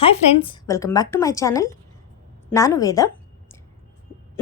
Hi friends welcome back to my channel ನಾನು ವೇದ.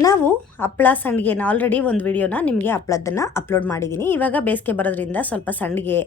ನಾವು ಹಪ್ಳ ಸಂಡಿಗೆನ ಆಲ್ರೆಡಿ ಒಂದು ವಿಡಿಯೋನ ನಿಮಗೆ ಹಪ್ಳದನ್ನು ಅಪ್ಲೋಡ್ ಮಾಡಿದ್ದೀನಿ ಇವಾಗ ಬೇಸಿಗೆ ಬರೋದ್ರಿಂದ ಸ್ವಲ್ಪ ಸಂಡಿಗೆ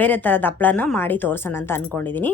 ಬೇರೆ ಥರದ ಹಪ್ಪಳನ ಮಾಡಿ ತೋರಿಸೋಣ ಅಂತ ಅಂದ್ಕೊಂಡಿದ್ದೀನಿ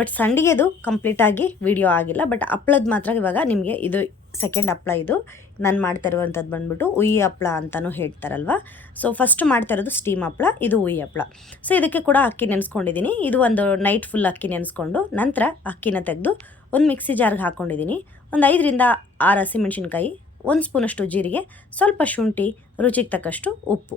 ಬಟ್ ಸಂಡಿಗೆದು ಕಂಪ್ಲೀಟಾಗಿ ವಿಡಿಯೋ ಆಗಿಲ್ಲ. ಬಟ್ ಹಪ್ಪಳದ ಮಾತ್ರ ಇವಾಗ ನಿಮಗೆ ಇದು ಸೆಕೆಂಡ್ ಹಪ್ಳ ಇದು. ನಾನು ಮಾಡ್ತಾ ಇರುವಂಥದ್ದು ಬಂದ್ಬಿಟ್ಟು ಉಯಿ ಹಪ್ಳ ಅಂತಲೂ ಹೇಳ್ತಾರಲ್ವ? ಸೊ ಫಸ್ಟ್ ಮಾಡ್ತಾ ಇರೋದು ಸ್ಟೀಮ್ ಹಪ್ಳ, ಇದು ಉಯಿ ಹಪ್ಳ. ಸೊ ಇದಕ್ಕೆ ಕೂಡ ಅಕ್ಕಿ ನೆನೆಸ್ಕೊಂಡಿದ್ದೀನಿ ಇದು ಒಂದು ನೈಟ್ ಫುಲ್ ಅಕ್ಕಿ ನೆನೆಸ್ಕೊಂಡು ನಂತರ ಅಕ್ಕಿನ ತೆಗೆದು ಒಂದು ಮಿಕ್ಸಿ ಜಾರ್ಗೆ ಹಾಕ್ಕೊಂಡಿದ್ದೀನಿ ಒಂದು ಐದರಿಂದ ಆರು ಹಸಿಮೆಣ್ಸಿನ್ಕಾಯಿ ಒಂದು ಸ್ಪೂನಷ್ಟು ಜೀರಿಗೆ, ಸ್ವಲ್ಪ ಶುಂಠಿ, ರುಚಿಗೆ ತಕ್ಕಷ್ಟು ಉಪ್ಪು.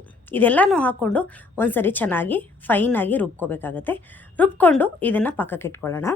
ಇದೆಲ್ಲನೂ ಹಾಕ್ಕೊಂಡು ಒಂದು ಸರಿ ಚೆನ್ನಾಗಿ ಫೈನಾಗಿ ರುಬ್ಕೋಬೇಕಾಗತ್ತೆ. ರುಬ್ಕೊಂಡು ಇದನ್ನು ಪಕ್ಕಕ್ಕೆ ಇಟ್ಕೊಳ್ಳೋಣ.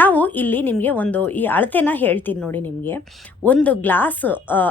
ನಾವು ಇಲ್ಲಿ ನಿಮಗೆ ಒಂದು, ಈ ಅಳತೆನ ಹೇಳ್ತೀನಿ ನೋಡಿ ನಿಮಗೆ. ಒಂದು ಗ್ಲಾಸ್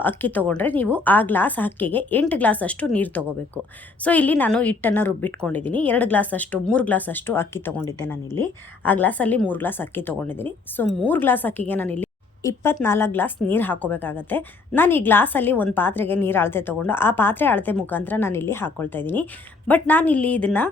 ಅಕ್ಕಿ ತೊಗೊಂಡ್ರೆ ನೀವು ಆ ಗ್ಲಾಸ್ ಅಕ್ಕಿಗೆ ಎಂಟು ಗ್ಲಾಸ್ ಅಷ್ಟು ನೀರು ತೊಗೋಬೇಕು. ಸೊ ಇಲ್ಲಿ ನಾನು ಹಿಟ್ಟನ್ನು ರುಬ್ಬಿಟ್ಕೊಂಡಿದ್ದೀನಿ. ಎರಡು ಗ್ಲಾಸ್ ಅಷ್ಟು ಮೂರು ಗ್ಲಾಸ್ ಅಷ್ಟು ಅಕ್ಕಿ ತೊಗೊಂಡಿದ್ದೆ ನಾನಿಲ್ಲಿ. ಆ ಗ್ಲಾಸಲ್ಲಿ ಮೂರು ಗ್ಲಾಸ್ ಅಕ್ಕಿ ತೊಗೊಂಡಿದ್ದೀನಿ. ಸೊ ಮೂರು ಗ್ಲಾಸ್ ಅಕ್ಕಿಗೆ ನಾನಿಲ್ಲಿ ಇಪ್ಪತ್ನಾಲ್ಕು ಗ್ಲಾಸ್ ನೀರು ಹಾಕೋಬೇಕಾಗತ್ತೆ. ನಾನು ಈ ಗ್ಲಾಸಲ್ಲಿ ಒಂದು ಪಾತ್ರೆಗೆ ನೀರು ಅಳತೆ ತೊಗೊಂಡು ಆ ಪಾತ್ರೆ ಅಳತೆ ಮುಖಾಂತರ ಇಲ್ಲಿ ಹಾಕ್ಕೊಳ್ತಾ ಇದ್ದೀನಿ. ಬಟ್ ನಾನಿಲ್ಲಿ ಇದನ್ನು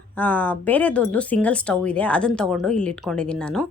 ಬೇರೆದೊಂದು ಸಿಂಗಲ್ ಸ್ಟವ್ ಇದೆ ಅದನ್ನು ತೊಗೊಂಡು ಇಲ್ಲಿ ಇಟ್ಕೊಂಡಿದ್ದೀನಿ ನಾನು.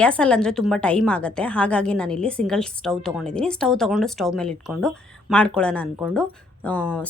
ಗ್ಯಾಸಲ್ಲಿ ಅಂದರೆ ತುಂಬ ಟೈಮ್ ಆಗುತ್ತೆ, ಹಾಗಾಗಿ ನಾನು ಇಲ್ಲಿ ಸಿಂಗಲ್ ಸ್ಟವ್ ತೊಗೊಂಡಿದ್ದೀನಿ. ಸ್ಟವ್ ತೊಗೊಂಡು ಸ್ಟವ್ ಮೇಲೆ ಇಟ್ಕೊಂಡು ಮಾಡ್ಕೊಳ್ಳೋಣ ಅಂದ್ಕೊಂಡು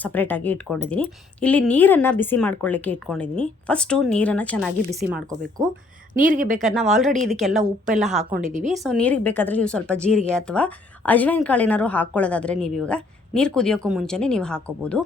ಸಪ್ರೇಟಾಗಿ ಇಟ್ಕೊಂಡಿದ್ದೀನಿ. ಇಲ್ಲಿ ನೀರನ್ನು ಬಿಸಿ ಮಾಡ್ಕೊಳ್ಳಿಕ್ಕೆ ಇಟ್ಕೊಂಡಿದ್ದೀನಿ. ಫಸ್ಟು ನೀರನ್ನು ಚೆನ್ನಾಗಿ ಬಿಸಿ ಮಾಡ್ಕೋಬೇಕು. ನೀರಿಗೆ ಬೇಕಾದ್ರೆ ನಾವು ಆಲ್ರೆಡಿ ಇದಕ್ಕೆಲ್ಲ ಉಪ್ಪೆಲ್ಲ ಹಾಕ್ಕೊಂಡಿದ್ದೀವಿ ಸೊ ನೀರಿಗೆ ಬೇಕಾದರೆ ನೀವು ಸ್ವಲ್ಪ ಜೀರಿಗೆ ಅಥವಾ ಅಜ್ವೈನ್ ಏನಾದ್ರು ಹಾಕ್ಕೊಳ್ಳೋದಾದರೆ ನೀವು ಇವಾಗ ನೀರು ಕುದಿಯೋಕ್ಕೂ ಮುಂಚೆನೆ ನೀವು ಹಾಕೋಬೋದು.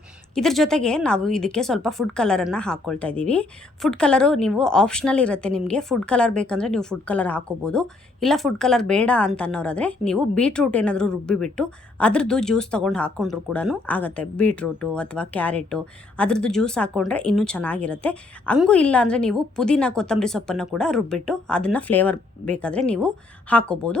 ಇದ್ರ ಜೊತೆಗೆ ನಾವು ಇದಕ್ಕೆ ಸ್ವಲ್ಪ ಫುಡ್ ಕಲರನ್ನು ಹಾಕ್ಕೊಳ್ತಾ ಇದ್ದೀವಿ. ಫುಡ್ ಕಲರು ನೀವು ಆಪ್ಷನಲ್ ಇರುತ್ತೆ ನಿಮಗೆ. ಫುಡ್ ಕಲರ್ ಬೇಕಂದರೆ ನೀವು ಫುಡ್ ಕಲರ್ ಹಾಕೋಬೋದು. ಇಲ್ಲ ಫುಡ್ ಕಲರ್ ಬೇಡ ಅಂತ ಅನ್ನೋರಾದರೆ ನೀವು ಬೀಟ್ರೂಟ್ ಏನಾದರೂ ರುಬ್ಬಿಬಿಟ್ಟು ಅದ್ರದ್ದು ಜ್ಯೂಸ್ ತೊಗೊಂಡು ಹಾಕ್ಕೊಂಡ್ರು ಕೂಡ ಆಗುತ್ತೆ. ಬೀಟ್ರೂಟು ಅಥವಾ ಕ್ಯಾರೆಟು ಅದ್ರದ್ದು ಜ್ಯೂಸ್ ಹಾಕ್ಕೊಂಡ್ರೆ ಇನ್ನೂ ಚೆನ್ನಾಗಿರುತ್ತೆ. ಹಂಗೂ ಇಲ್ಲ ಅಂದರೆ ನೀವು ಪುದೀನ ಕೊತ್ತಂಬರಿ ಸೊಪ್ಪನ್ನು ಕೂಡ ರುಬ್ಬಿಟ್ಟು ಅದನ್ನು ಫ್ಲೇವರ್ ಬೇಕಾದರೆ ನೀವು ಹಾಕೋಬೋದು.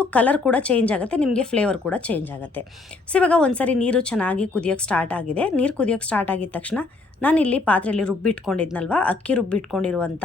ಕಲರ್ ಕೂಡ ಚೇಂಜ್ ಆಗುತ್ತೆ, ನಿಮಗೆ ಫ್ಲೇವರ್ ಕೂಡ ಚೇಂಜ್ ಆಗುತ್ತೆ. ಸೊ ಇವಾಗ ಒಂದ್ಸರಿ ನೀರು ಚೆನ್ನಾಗಿ ಕುದಿಯೋಕ್ಕೆ ಸ್ಟಾರ್ಟ್ ಆಗಿದೆ. ನೀರು ಕುದಿಯೋಕ್ಕೆ ಸ್ಟಾರ್ಟ್ ಆಗಿದ ತಕ್ಷಣ ನಾನಿಲ್ಲಿ ಪಾತ್ರೆಯಲ್ಲಿ ರುಬ್ಬಿಟ್ಕೊಂಡಿದ್ನಲ್ವ ಅಕ್ಕಿ ರುಬ್ಬಿಟ್ಕೊಂಡಿರುವಂಥ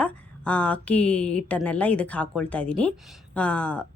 ಅಕ್ಕಿ ಹಿಟ್ಟನ್ನೆಲ್ಲ ಇದಕ್ಕೆ ಹಾಕ್ಕೊಳ್ತಾ ಇದ್ದೀನಿ.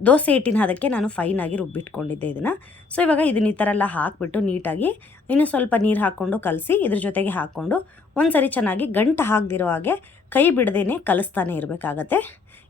ದೋಸೆ ಹಿಟ್ಟಿನ ಅದಕ್ಕೆ ನಾನು ಫೈನಾಗಿ ರುಬ್ಬಿಟ್ಕೊಂಡಿದ್ದೆ ಇದನ್ನು. ಸೊ ಇವಾಗ ಇದನ್ನ ಈ ಥರ ಎಲ್ಲ ಹಾಕ್ಬಿಟ್ಟು ನೀಟಾಗಿ ಇನ್ನು ಸ್ವಲ್ಪ ನೀರು ಹಾಕ್ಕೊಂಡು ಕಲಸಿ ಇದ್ರ ಜೊತೆಗೆ ಹಾಕ್ಕೊಂಡು ಒಂದು ಸರಿ ಚೆನ್ನಾಗಿ ಗಂಟು ಹಾಕ್ದಿರೋ ಹಾಗೆ ಕೈ ಬಿಡದೇನೆ ಕಲಿಸ್ತಾನೆ ಇರಬೇಕಾಗತ್ತೆ.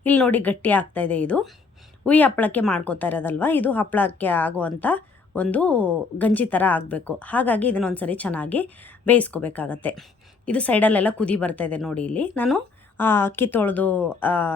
ಇಲ್ಲಿ ನೋಡಿ ಗಟ್ಟಿ ಆಗ್ತಾ ಇದೆ ಇದು. ಉಯಿ ಹಪ್ಪಳಕ್ಕೆ ಮಾಡ್ಕೋತಾ ಇರೋದಲ್ವ? ಇದು ಹಪ್ಪಳಕ್ಕೆ ಆಗುವಂಥ ಒಂದು ಗಂಜಿ ಥರ ಆಗಬೇಕು. ಹಾಗಾಗಿ ಇದನ್ನೊಂದು ಸರಿ ಚೆನ್ನಾಗಿ ಬೇಯಿಸ್ಕೋಬೇಕಾಗತ್ತೆ. ಇದು ಸೈಡಲ್ಲೆಲ್ಲ ಕುದಿ ಬರ್ತಾ ಇದೆ ನೋಡಿ ಇಲ್ಲಿ. ನಾನು ಅಕ್ಕಿ ತೊಳೆದು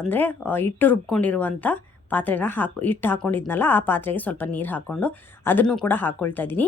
ಅಂದರೆ ಹಿಟ್ಟು ರುಬ್ಕೊಂಡಿರುವಂಥ ಪಾತ್ರೆನ ಹಾಕು ಹಿಟ್ಟು ಹಾಕ್ಕೊಂಡಿದ್ನಲ್ಲ ಆ ಪಾತ್ರೆಗೆ ಸ್ವಲ್ಪ ನೀರು ಹಾಕ್ಕೊಂಡು ಅದನ್ನು ಕೂಡ ಹಾಕ್ಕೊಳ್ತಾ ಇದ್ದೀನಿ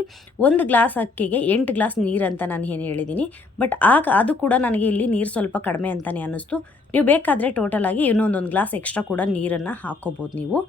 ಒಂದು ಗ್ಲಾಸ್ ಅಕ್ಕಿಗೆ ಎಂಟು ಗ್ಲಾಸ್ ನೀರು ಅಂತ ನಾನು ಏನು ಹೇಳಿದ್ದೀನಿ ಬಟ್ ಆಗ ಅದು ಕೂಡ ನನಗೆ ಇಲ್ಲಿ ನೀರು ಸ್ವಲ್ಪ ಕಡಿಮೆ ಅಂತಲೇ ಅನ್ನಿಸ್ತು. ನೀವು ಬೇಕಾದರೆ ಟೋಟಲಾಗಿ ಇನ್ನೊಂದೊಂದು ಗ್ಲಾಸ್ ಎಕ್ಸ್ಟ್ರಾ ಕೂಡ ನೀರನ್ನು ಹಾಕ್ಕೋಬೋದು ನೀವು.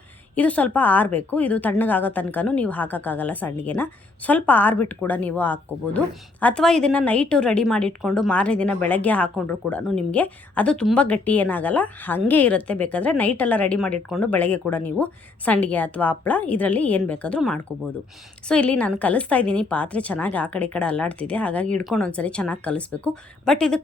ಇದು ಸ್ವಲ್ಪ ಆರಬೇಕು. ಇದು ತಣ್ಣಗಾಗೋ ತನಕನೂ ನೀವು ಹಾಕೋಕ್ಕಾಗಲ್ಲ ಸಂಡಿಗೆನ ಸ್ವಲ್ಪ ಆರ್ಬಿಟ್ಟು ಕೂಡ ನೀವು ಹಾಕ್ಕೋಬೋದು. ಅಥವಾ ಇದನ್ನು ನೈಟು ರೆಡಿ ಮಾಡಿಟ್ಕೊಂಡು ಮಾರನೇ ದಿನ ಬೆಳಗ್ಗೆ ಹಾಕ್ಕೊಂಡ್ರು ಕೂಡ ನಿಮಗೆ ಅದು ತುಂಬ ಗಟ್ಟಿ ಏನಾಗಲ್ಲ. ಹಾಗೆ ಇರುತ್ತೆ. ಬೇಕಾದರೆ ನೈಟೆಲ್ಲ ರೆಡಿ ಮಾಡಿಟ್ಕೊಂಡು ಬೆಳಗ್ಗೆ ಕೂಡ ನೀವು ಸಂಡಿಗೆ ಅಥವಾ ಹಪ್ಪಳ ಇದರಲ್ಲಿ ಏನು ಬೇಕಾದರೂ ಮಾಡ್ಕೋಬೋದು. ಸೊ ಇಲ್ಲಿ ನಾನು ಕಲಿಸ್ತಾ ಇದ್ದೀನಿ. ಪಾತ್ರೆ ಚೆನ್ನಾಗಿ ಆ ಕಡೆ ಕಡೆ ಅಲ್ಲಾಡ್ತಿದೆ. ಹಾಗಾಗಿ ಹಿಡ್ಕೊಂಡು ಒಂದ್ಸರಿ ಚೆನ್ನಾಗಿ ಕಲಿಸ್ಬೇಕು. ಬಟ್ ಇದು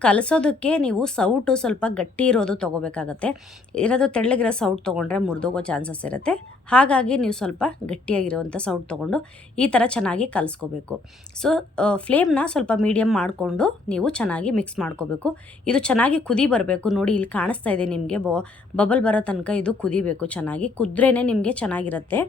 ಕಲಿಸೋದಕ್ಕೆ ನೀವು ಸೌಟು ಸ್ವಲ್ಪ ಗಟ್ಟಿ ಇರೋದು ತೊಗೋಬೇಕಾಗತ್ತೆ. ಇರೋದು ತೆಳ್ಳಗಿರೋ ಸೌಟ್ ತೊಗೊಂಡ್ರೆ ಮುರಿದೋಗೋ ಚಾನ್ಸಸ್ ಇರುತ್ತೆ. ಹಾಗಾಗಿ ನೀವು ಸ್ವಲ್ಪ ಗಟ್ಟಿಯಾಗಿರುವಂಥ ಸೌಟ್ ತೊಗೊಂಡು ಈ ಥರ ಚೆನ್ನಾಗಿ ಕಲಿಸ್ಕೋಬೇಕು. ಸೊ ಫ್ಲೇಮ್ನ ಸ್ವಲ್ಪ ಮೀಡಿಯಮ್ ಮಾಡಿಕೊಂಡು ನೀವು ಚೆನ್ನಾಗಿ ಮಿಕ್ಸ್ ಮಾಡ್ಕೋಬೇಕು. ಇದು ಚೆನ್ನಾಗಿ ಕುದಿ ಬರಬೇಕು. ನೋಡಿ, ಇಲ್ಲಿ ಕಾಣಿಸ್ತಾ ಇದೆ ನಿಮಗೆ. ಬಬಲ್ ಬರೋ ತನಕ ಇದು ಕುದಿಬೇಕು ಚೆನ್ನಾಗಿ. ಕುದ್ರೇ ನಿಮಗೆ ಚೆನ್ನಾಗಿರುತ್ತೆ.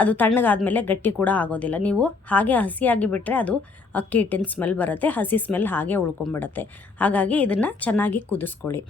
ಅದು ತಣ್ಣಗಾದ್ಮೇಲೆ ಗಟ್ಟಿ ಕೂಡ ಆಗೋದಿಲ್ಲ. ನೀವು ಹಾಗೆ ಹಸಿಯಾಗಿ ಬಿಟ್ಟರೆ ಅದು ಅಕ್ಕಿ ಹಿಟ್ಟಿನ ಸ್ಮೆಲ್ ಬರುತ್ತೆ. ಹಸಿ ಸ್ಮೆಲ್ ಹಾಗೆ ಉಳ್ಕೊಂಬಿಡತ್ತೆ. ಹಾಗಾಗಿ ಇದನ್ನು ಚೆನ್ನಾಗಿ ಕುದಿಸ್ಕೊಳ್ಳಿ.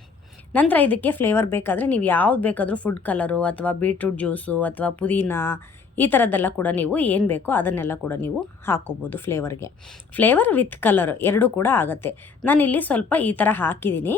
ನಂತರ ಇದಕ್ಕೆ ಫ್ಲೇವರ್ ಬೇಕಾದರೆ ನೀವು ಯಾವ್ದು ಬೇಕಾದರೂ ಫುಡ್ ಕಲರು ಅಥವಾ ಬೀಟ್ರೂಟ್ ಜ್ಯೂಸು ಅಥವಾ ಪುದೀನ, ಈ ಥರದ್ದೆಲ್ಲ ಕೂಡ ನೀವು ಏನು ಬೇಕೋ ಅದನ್ನೆಲ್ಲ ಕೂಡ ನೀವು ಹಾಕೋಬೋದು ಫ್ಲೇವರ್ಗೆ ಫ್ಲೇವರ್ ವಿತ್ ಕಲರ್ ಎರಡೂ ಕೂಡ ಆಗುತ್ತೆ. ನಾನಿಲ್ಲಿ ಸ್ವಲ್ಪ ಈ ಥರ ಹಾಕಿದ್ದೀನಿ.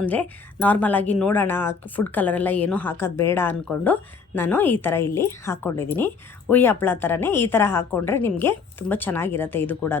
ಅಂದರೆ ನಾರ್ಮಲಾಗಿ ನೋಡೋಣ ಫುಡ್ ಕಲರೆಲ್ಲ ಏನೂ ಹಾಕೋದು ಬೇಡ ಅಂದ್ಕೊಂಡು ನಾನು ಈ ಥರ ಇಲ್ಲಿ ಹಾಕ್ಕೊಂಡಿದ್ದೀನಿ ಉಯ್ಯ ಹಪ್ಪಳ ಥರನೇ ಈ ಥರ ಹಾಕ್ಕೊಂಡ್ರೆ ನಿಮಗೆ ತುಂಬ ಚೆನ್ನಾಗಿರುತ್ತೆ ಇದು ಕೂಡ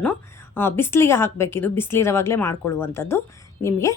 ಬಿಸಿಲಿಗೆ ಹಾಕಬೇಕಿದು. ಬಿಸಿಲಿರೋವಾಗಲೇ ಮಾಡ್ಕೊಳ್ಳುವಂಥದ್ದು ನಿಮಗೆ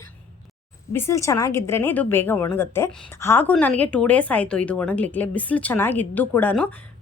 ಬಿಸಿಲು ಚೆನ್ನಾಗಿದ್ರೇ ಇದು ಬೇಗ ಒಣಗುತ್ತೆ. ಹಾಗೂ ನನಗೆ ಟೂ ಡೇಸ್ ಆಯಿತು ಇದು ಒಣಗಲಿಕ್ಕೆ. ಬಿಸಿಲು ಚೆನ್ನಾಗಿದ್ದು ಕೂಡ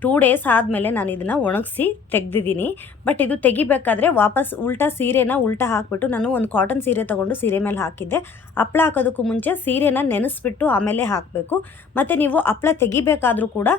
ಟೂ ಡೇಸ್ ಆದಮೇಲೆ ನಾನು ಇದನ್ನು ಒಣಗಿಸಿ ತೆಗೆದಿದ್ದೀನಿ. ಬಟ್ ಇದು ತೆಗಿಬೇಕಾದ್ರೆ ವಾಪಸ್ ಉಲ್ಟಾ ಸೀರೆನ ಉಲ್ಟಾ ಹಾಕ್ಬಿಟ್ಟು ನಾನು ಒಂದು ಕಾಟನ್ ಸೀರೆ ತೊಗೊಂಡು ಸೀರೆ ಮೇಲೆ ಹಾಕಿದ್ದೆ. ಹಪ್ಳ ಹಾಕೋದಕ್ಕೂ ಮುಂಚೆ ಸೀರೆನ ನೆನೆಸ್ಬಿಟ್ಟು ಆಮೇಲೆ ಹಾಕಬೇಕು. ಮತ್ತು ನೀವು ಹಪ್ಳ ತೆಗಿಬೇಕಾದ್ರೂ ಕೂಡ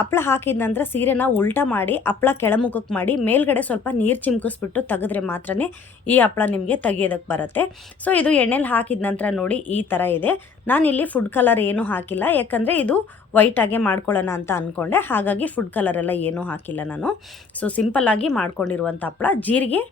ಹಪ್ಳ ಹಾಕಿದ ನಂತರ ಸೀರೆನ ಉಲ್ಟಾ ಮಾಡಿ, ಹಪ್ಳ ಕೆಳಮುಖಕ್ಕೆ ಮಾಡಿ, ಮೇಲ್ಗಡೆ ಸ್ವಲ್ಪ ನೀರು ಚಿಮ್ಕಿಸ್ಬಿಟ್ಟು ತೆಗೆದ್ರೆ ಮಾತ್ರನೇ ಈ ಹಪ್ಳ ನಿಮಗೆ ತೆಗೆಯೋದಕ್ಕೆ ಬರುತ್ತೆ. ಸೊ, ಇದು ಎಣ್ಣೆಲಿ ಹಾಕಿದ ನಂತರ ನೋಡಿ ಈ ಥರ ಇದೆ. ನಾನಿಲ್ಲಿ ಫುಡ್ ಕಲರ್ ಏನೂ ಹಾಕಿಲ್ಲ. ಯಾಕಂದರೆ ಇದು ವೈಟಾಗೆ ಮಾಡ್ಕೊಳ್ಳೋಣ ಅಂತ ಅಂದ್ಕೊಂಡೆ ಹಾಗಾಗಿ ಫುಡ್ ಕಲರ್ ಎಲ್ಲ ಏನೂ ಹಾಕಿಲ್ಲ ನಾನು. ಸೊ ಸಿಂಪಲ್ಲಾಗಿ ಮಾಡ್ಕೊಂಡಿರುವಂಥ ಹಪ್ಪಳ. ಜೀರಿಗೆ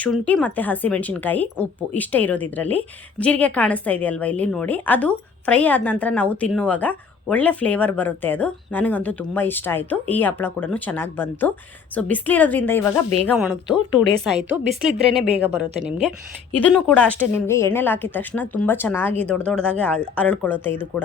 ಶುಂಠಿ ಮತ್ತು ಹಸಿಮೆಣಸಿನ್ಕಾಯಿ, ಉಪ್ಪು ಇಷ್ಟೇ ಇರೋದು ಇದರಲ್ಲಿ ಜೀರಿಗೆ ಕಾಣಿಸ್ತಾ ಇದೆಯಲ್ವ ಇಲ್ಲಿ ನೋಡಿ. ಅದು ಫ್ರೈ ಆದ ನಂತರ ನಾವು ತಿನ್ನುವಾಗ ಒಳ್ಳೆ ಫ್ಲೇವರ್ ಬರುತ್ತೆ ಅದು. ನನಗಂತೂ ತುಂಬ ಇಷ್ಟ ಆಯಿತು. ಈ ಹಪ್ಪಳ ಕೂಡ ಚೆನ್ನಾಗಿ ಬಂತು. ಸೊ ಬಿಸಿಲಿರೋದ್ರಿಂದ ಇವಾಗ ಬೇಗ ಒಣಗ್ತು. ಟೂ ಡೇಸ್ ಆಯಿತು. ಬಿಸಿಲಿದ್ರೇ ಬೇಗ ಬರುತ್ತೆ ನಿಮಗೆ. ಇದನ್ನು ಕೂಡ ಅಷ್ಟೇ ನಿಮಗೆ ಎಣ್ಣೆಲಿ ಹಾಕಿದ ತಕ್ಷಣ ತುಂಬ ಚೆನ್ನಾಗಿ ದೊಡ್ಡ ದೊಡ್ಡದಾಗಿ ಅರಳ್ಕೊಳ್ಳುತ್ತೆ ಇದು ಕೂಡ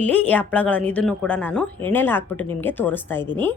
ಇಲ್ಲಿ ಈ ಹಪ್ಪಳಗಳನ್ನು ಇದನ್ನು ಕೂಡ ನಾನು ಎಣ್ಣೆಲಿ ಹಾಕ್ಬಿಟ್ಟು ನಿಮಗೆ ತೋರಿಸ್ತಾ ಇದ್ದೀನಿ.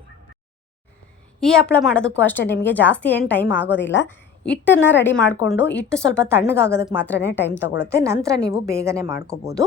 ಈ ಹಪ್ಪಳ ಮಾಡೋದಕ್ಕೂ ಅಷ್ಟೇ ನಿಮಗೆ ಜಾಸ್ತಿ ಏನು ಟೈಮ್ ಆಗೋದಿಲ್ಲ. ಹಿಟ್ಟನ್ನು ರೆಡಿ ಮಾಡಿಕೊಂಡು ಹಿಟ್ಟು ಸ್ವಲ್ಪ ತಣ್ಣಗಾಗೋದಕ್ಕೆ ಮಾತ್ರನೇ ಟೈಮ್ ತೊಗೊಳುತ್ತೆ. ನಂತರ ನೀವು ಬೇಗನೆ ಮಾಡ್ಕೋಬೋದು.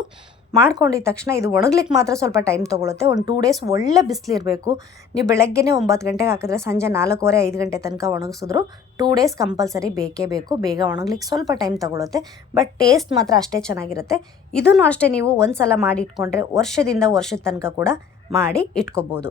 ಮಾಡ್ಕೊಂಡಿದ ತಕ್ಷಣ ಇದು ಒಣಗ್ಲಿಕ್ಕೆ ಮಾತ್ರ ಸ್ವಲ್ಪ ಟೈಮ್ ತೊಗೊಳುತ್ತೆ. ಒಂದು ಟೂ ಡೇಸ್ ಒಳ್ಳೆ ಬಿಸಿಲಿರಬೇಕು. ನೀವು ಬೆಳಗ್ಗೆನೇ ಒಂಬತ್ತು ಗಂಟೆಗೆ ಹಾಕಿದ್ರೆ ಸಂಜೆ ನಾಲ್ಕೂವರೆ, ಐದು ಗಂಟೆ ತನಕ ಒಣಗಿಸಿದ್ರು ಟೂ ಡೇಸ್ ಕಂಪಲ್ಸರಿ ಬೇಕೇ ಬೇಕು. ಬೇಗ ಒಣಗ್ಲಿಕ್ಕೆ ಸ್ವಲ್ಪ ಟೈಮ್ ತೊಗೊಳುತ್ತೆ. ಬಟ್ ಟೇಸ್ಟ್ ಮಾತ್ರ ಅಷ್ಟೇ ಚೆನ್ನಾಗಿರುತ್ತೆ. ಇದನ್ನು ಅಷ್ಟೇ ನೀವು ಒಂದು ಸಲ ಮಾಡಿ ಇಟ್ಕೊಂಡ್ರೆ ವರ್ಷದಿಂದ ವರ್ಷದ ತನಕ ಕೂಡ ಮಾಡಿ ಇಟ್ಕೋಬೋದು.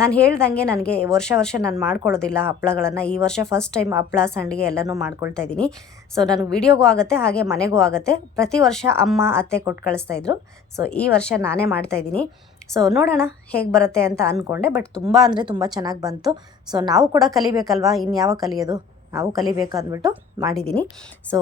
ನಾನು ಹೇಳ್ದಂಗೆ ನನಗೆ ವರ್ಷ ವರ್ಷ ನಾನು ಮಾಡ್ಕೊಳ್ಳೋದಿಲ್ಲ ಹಪ್ಪಳಗಳನ್ನು ಈ ವರ್ಷ ಫಸ್ಟ್ ಟೈಮ್ ಹಪ್ಪಳ ಸಂಡಿಗೆ ಎಲ್ಲನೂ ಮಾಡ್ಕೊಳ್ತಾ ಇದ್ದೀನಿ. ಸೊ ನನಗೆ ವಿಡಿಯೋಗೂ ಆಗುತ್ತೆ, ಹಾಗೆ ಮನೆಗೂ ಆಗುತ್ತೆ. ಪ್ರತಿ ವರ್ಷ ಅಮ್ಮ, ಅತ್ತೆ ಕೊಟ್ಟು ಕಳಿಸ್ತಾ ಇದ್ರು. ಸೊ ಈ ವರ್ಷ ನಾನೇ ಮಾಡ್ತಾ ಇದ್ದೀನಿ. ಸೊ ನೋಡೋಣ ಹೇಗೆ ಬರುತ್ತೆ ಅಂತ ಅಂದ್ಕೊಂಡೆ ಬಟ್ ತುಂಬ ಅಂದರೆ ತುಂಬ ಚೆನ್ನಾಗಿ ಬಂತು. ಸೊ ನಾವು ಕೂಡ ಕಲಿಬೇಕಲ್ವಾ? ಇನ್ಯಾವ ಕಲಿಯೋದು? ನಾವು ಕಲಿಬೇಕು ಅಂದ್ಬಿಟ್ಟು ಮಾಡಿದ್ದೀನಿ. ಸೊ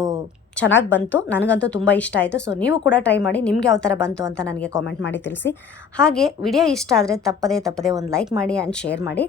ಚೆನ್ನಾಗಿ ಬಂತು. ನನಗಂತೂ ತುಂಬ ಇಷ್ಟ ಆಯಿತು. ಸೊ ನೀವು ಕೂಡ ಟ್ರೈ ಮಾಡಿ ನಿಮ್ಗೆ ಯಾವ ಥರ ಬಂತು ಅಂತ ನನಗೆ ಕಾಮೆಂಟ್ ಮಾಡಿ ತಿಳಿಸಿ. ಹಾಗೆ ವಿಡಿಯೋ ಇಷ್ಟ ಆದರೆ ತಪ್ಪದೇ ತಪ್ಪದೇ ಒಂದು ಲೈಕ್ ಮಾಡಿ ಆ್ಯಂಡ್ ಶೇರ್ ಮಾಡಿ.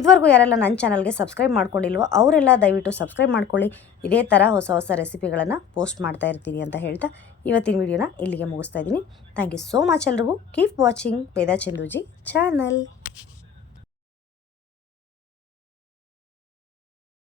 ಇದುವರೆಗೂ ಯಾರೆಲ್ಲ ನನ್ನ ಚಾನಲ್ಗೆ ಸಬ್ಸ್ಕ್ರೈಬ್ ಮಾಡ್ಕೊಂಡಿಲ್ವೋ ಅವರೆಲ್ಲ ದಯವಿಟ್ಟು ಸಬ್ಸ್ಕ್ರೈಬ್ ಮಾಡ್ಕೊಳ್ಳಿ. ಇದೇ ಥರ ಹೊಸ ಹೊಸ ರೆಸಿಪಿಗಳನ್ನು ಪೋಸ್ಟ್ ಮಾಡ್ತಾ ಇರ್ತೀನಿ ಅಂತ ಹೇಳ್ತಾ ಇವತ್ತಿನ ವಿಡಿಯೋನ ಇಲ್ಲಿಗೆ ಮುಗಿಸ್ತಾ ಇದ್ದೀನಿ. ಥ್ಯಾಂಕ್ ಯು ಸೋ ಮಚ್ ಎಲ್ರಿಗೂ. ಕೀಪ್ ವಾಚಿಂಗ್ ಪೇದಾ ಚಂದ್ರುಜಿ ಚಾನಲ್